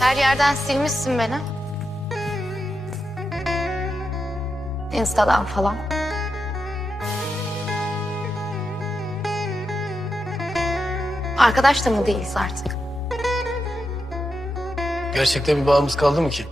Her yerden silmişsin beni. Insta'dan falan. Arkadaş da mı değiliz artık? Gerçekten bir bağımız kaldı mı ki?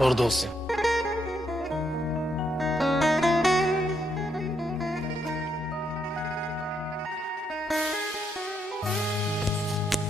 Orada olsun.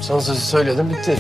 Son sözü söyledim bitti.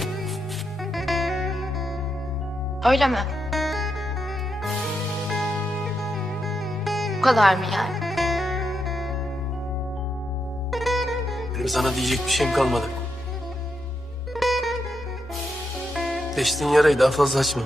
Öyle mi? Bu kadar mı yani? Benim sana diyecek bir şeyim kalmadı. Deştiğin yarayı daha fazla açma.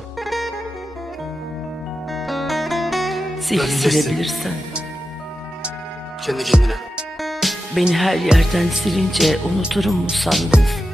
Sil silebilirsen. Kendi kendine. Beni her yerden silince unuturum mu sandın?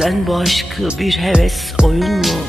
Sen bu aşkı bir heves oyun mu,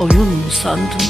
oyun mu sandın?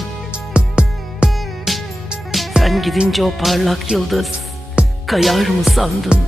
Sen gidince o parlak yıldız kayar mı sandın?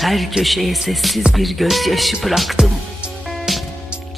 Her köşeye sessiz bir gözyaşı bıraktım.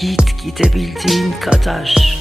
Git gidebildiğin kadar,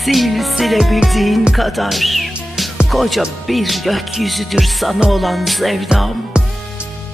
sil silebildiğin kadar. Koca bir gökyüzüdür sana olan sevdam.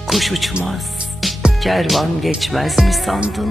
Kuş uçmaz, kervan geçmez mi sandın?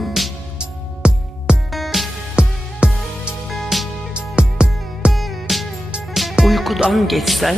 Uykudan geçsen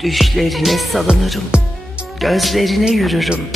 düşlerine salınırım. Gözlerine yürürüm.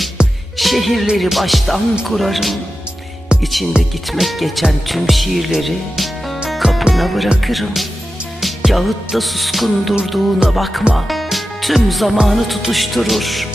Şehirleri baştan kurarım. İçinde gitmek geçen tüm şiirleri kapına bırakırım. Kağıtta suskun durduğuna bakma. Tüm zamanı tutuşturur.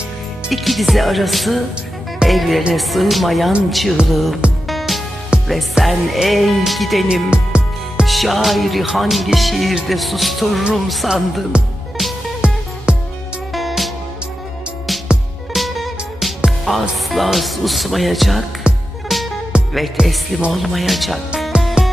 İki dizi arası evrene sığmayan çığlığım. Ve sen ey gidenim Şairi hangi şiirde sustururum sandın Asla susmayacak Ve teslim olmayacak.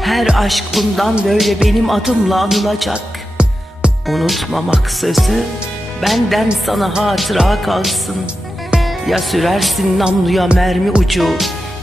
Her aşk bundan böyle benim adımla anılacak. Unutmamak sözü Benden sana hatıra kalsın. Ya sürersin namluya mermi ucu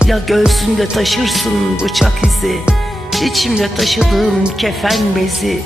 Ya göğsünde taşırsın bıçak izi İçimde taşıdığım kefen bezi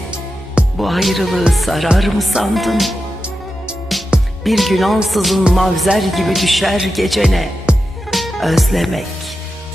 Bu ayrılığı sarar mı sandın? Bir gün ansızın mavzer gibi düşer gecene Özlemek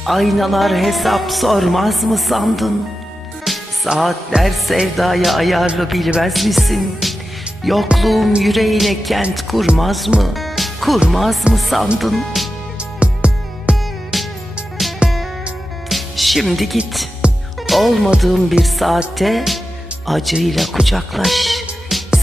Aynalar hesap sormaz mı sandın? Saatler sevdaya ayarlı bilmez misin? Yokluğum yüreğine kent kurmaz mı? Kurmaz mı sandın? Şimdi git. Olmadığım bir saatte acıyla kucaklaş.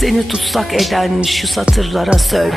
Seni tutsak eden şu satırlara söv.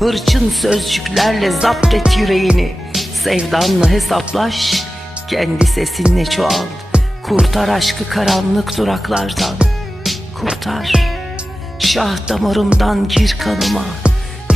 Hırçın sözcüklerle zapt et yüreğini. Sevdanla hesaplaş. Kendi sesinle çoğal. Kurtar aşkı karanlık duraklardan. Kurtar. Şah damarımdan gir kanıma.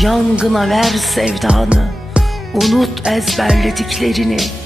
Yangına ver sevdanı. Unut ezberlediklerini.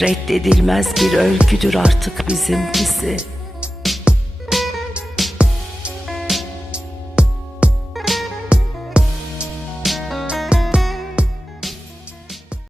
Reddedilmez bir öyküdür artık bizimkisi.